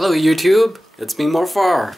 Hello YouTube, it's me Morfar.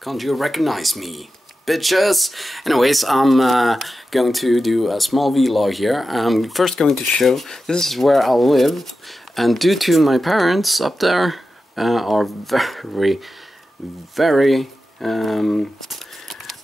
Can't you recognize me? Bitches! Anyways, I'm uh, going to do a small vlog here. I'm first going to show, this is where I live. And due to my parents up there uh, are very, very... Um,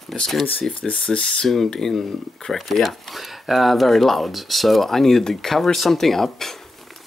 I'm just going to see if this is zoomed in correctly. Yeah, uh, very loud. So I needed to cover something up.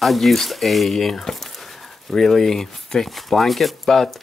I used a really thick blanket but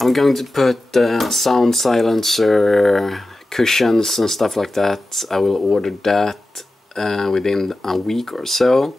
I'm going to put uh, sound silencer cushions and stuff like that. I will order that uh, within a week or so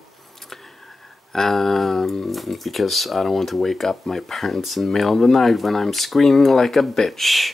um, because I don't want to wake up my parents in the middle of the night when I'm screaming like a bitch.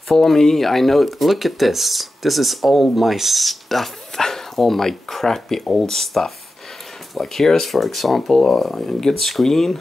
Follow me I know look at this. This is all my stuff all my crappy old stuff. Like here's for example a good screen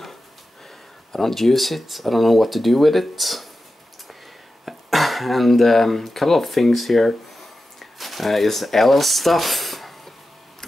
I don't use it. I don't know what to do with it. and um, a couple of things here uh, is LL stuff.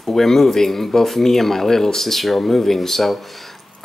We're moving, both me and my little sister are moving, so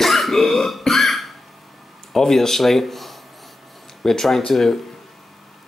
obviously we're trying to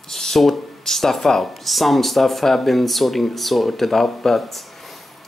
sort stuff out. Some stuff have been sorting sorted out, but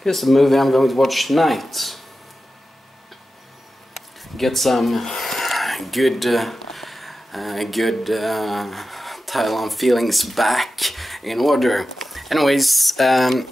here's a movie I'm going to watch tonight. Get some good uh, uh, good uh, Thailand feelings back in order. Anyways, um,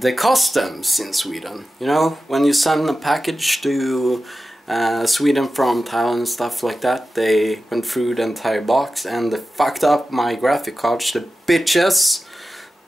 the customs in Sweden, you know, when you send a package to uh, Sweden from Thailand and stuff like that, they went through the entire box and they fucked up my graphic cards, the bitches.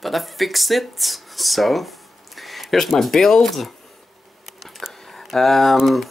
But I fixed it, so here's my build. Um,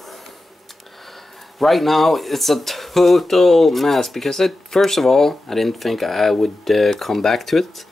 right now it's a total mess because it, first of all I didn't think I would uh, come back to it.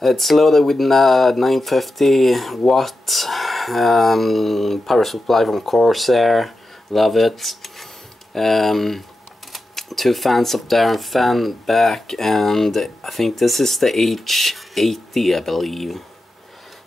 It's loaded with a 950 watt um, power supply from Corsair. Love it. Um, two fans up there and fan back and I think this is the H80 I believe.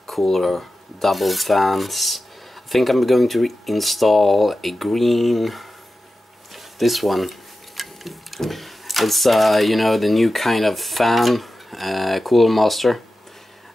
Cooler double fans. I think I'm going to install a green this one. It's uh, you know the new kind of fan uh, Cooler Master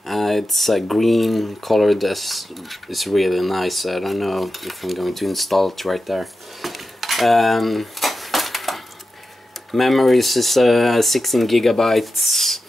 uh, it's a green color. That's is really nice. I don't know if I'm going to install it right there. Um, memories is uh, 16 gigabytes.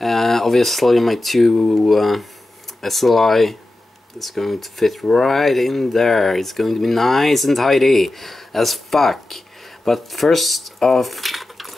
Uh, obviously my two uh, SLI is going to fit right in there. It's going to be nice and tidy as fuck but first of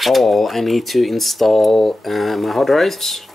all I need to install uh, my hard drives.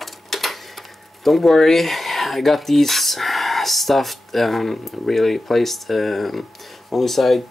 Don't worry I got these stuffed um, really placed um, on the side.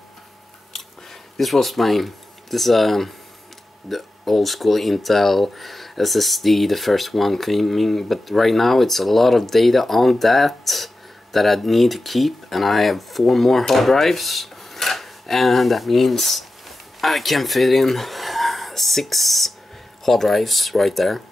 This was my this um, the old school Intel SSD the first one coming but right now it's a lot of data on that that I need to keep and I have four more hard drives. And that means I can fit in six hard drives right there.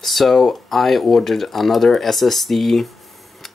So I ordered another SSD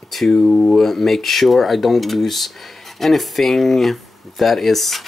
to make sure I don't lose anything that is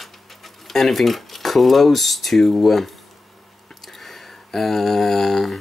anything close to uh,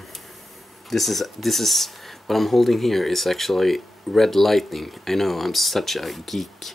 this is this is what I'm holding here is actually red lightning. I know I'm such a geek.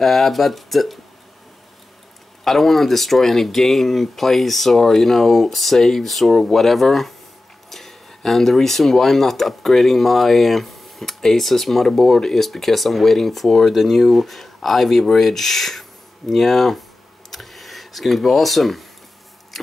Uh, but I don't want to destroy any gameplays or you know saves or whatever. And the reason why I'm not upgrading my Asus motherboard is because I'm waiting for the new Ivy bridge. Yeah. It's going to be awesome.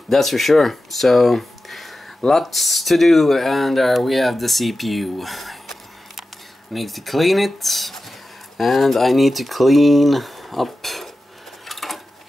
That's for sure. So lots to do and uh, we have the CPU I need to clean it and I need to clean up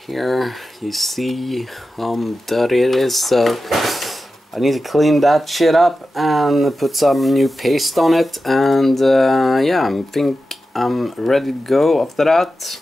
here. You see how um, dirty it is. So I need to clean that shit up and put some new paste on it. And uh, yeah I think I'm ready to go after that.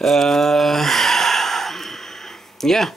Uh, yeah.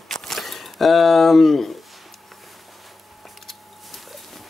Um,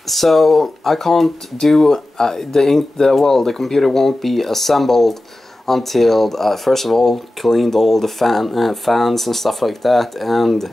so I can't do uh, the the well the computer won't be assembled until uh, first of all cleaned all the fan uh, fans and stuff like that and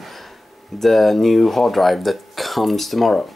the new hard drive that comes tomorrow.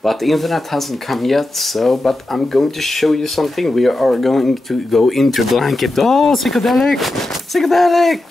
But the internet hasn't come yet so but I'm going to show you something. We are going to go into blanket. Oh psychedelic! Psychedelic!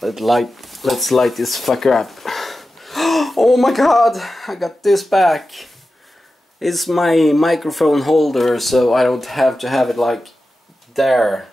Let light let's light this fucker up. Oh my god! I got this back. It's my microphone holder so I don't have to have it like there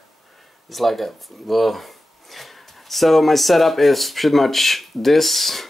it's like a well. so my setup is pretty much this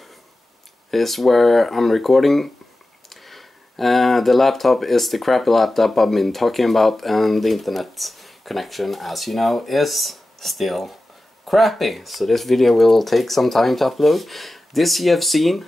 is where I'm recording uh, the laptop is the crappy laptop I've been talking about and the internet connection as you know is still crappy so this video will take some time to upload this you have seen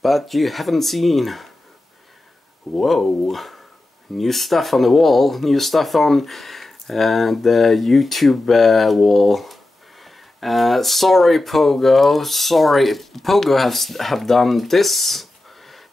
but you haven't seen whoa new stuff on the wall new stuff on the YouTube uh, wall. Uh, sorry Pogo, sorry. Pogo has have done this.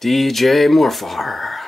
DJ Morfar.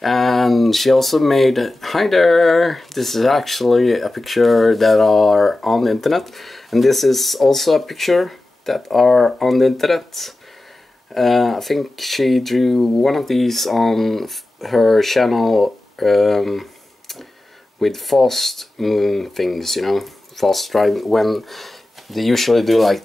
And she also made, hi there, this is actually a picture that are on the internet. And this is also a picture that are on the internet. Uh, I think she drew one of these on her channel um, with fast moving things, you know, fast driving. When they usually do like,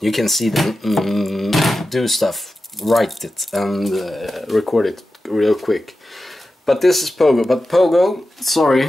you can see them mm, do stuff, write it and uh, record it real quick. But this is Pogo. But Pogo, sorry,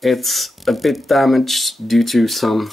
it's a bit damaged due to some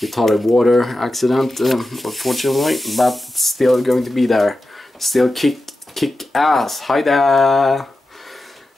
retarded water accident, um, unfortunately. But still going to be there. Still kick kick ass. Hi there.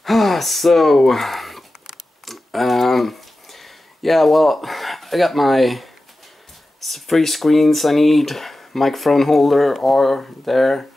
so, um, yeah, well, I got my three screens I need, microphone holder are there,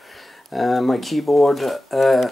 uh, my keyboard uh,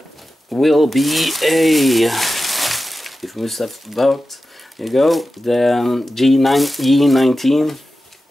will be a, if we stuff about, there you go, the um, G9, G19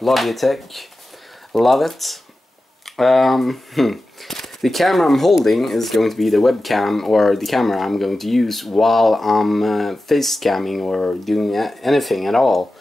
Logitech, love it. Um, hmm. The camera I'm holding is going to be the webcam or the camera I'm going to use while I'm uh, face camming or doing anything at all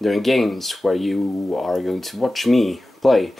during games where you are going to watch me play.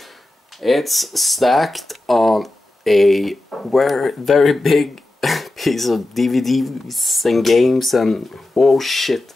It's stacked on a very big piece of DVDs and games and oh shit.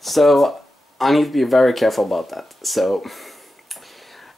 So I need to be very careful about that. So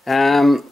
um,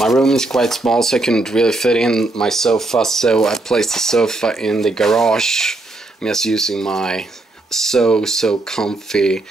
my room is quite small so I couldn't really fit in my sofa so I placed the sofa in the garage. I'm just using my so so comfy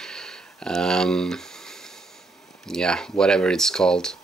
um, yeah whatever it's called.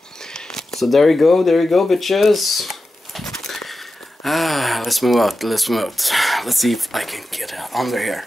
So there you go, there you go bitches. Ah, let's move out, let's move out. Let's see if I can get under here.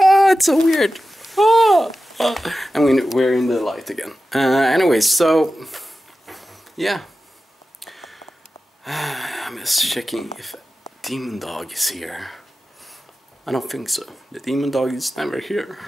Ah, it's so weird. Ah, ah. I mean, we're in the light again. Uh, anyways, so yeah. I'm just checking if Demon Dog is here. I don't think so. The Demon Dog is never here.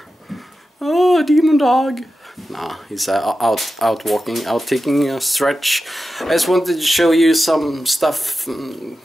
Oh, Demon Dog! Nah, he's uh, out, out walking, out taking a stretch. I just wanted to show you some stuff, um,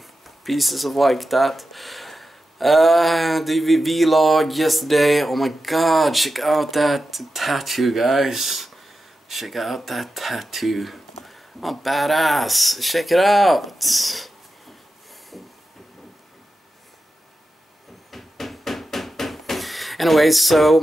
pieces of like that. Uh, the vlog yesterday. Oh my god, check out that tattoo, guys. Check out that tattoo. Oh, badass. Check it out. Anyway, so...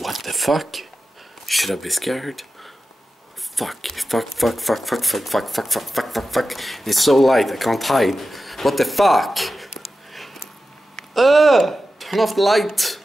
What the fuck? Should I be scared? Fuck, fuck, fuck, fuck, fuck, fuck, fuck, fuck, fuck, fuck, fuck, fuck. It's so light, I can't hide. What the fuck? Ugh! Turn off the light.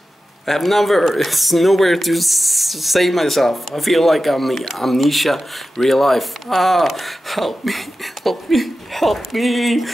I have never, it's nowhere to save myself. I feel like I'm amnesia, real life. Ah, help me, help me, help me.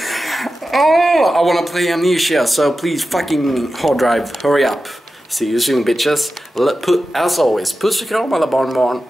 Oh, I wanna play amnesia, so please fucking hard drive, hurry up. See you soon bitches. Put, as always, puss och kram alla barnbarn.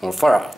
Morfar out.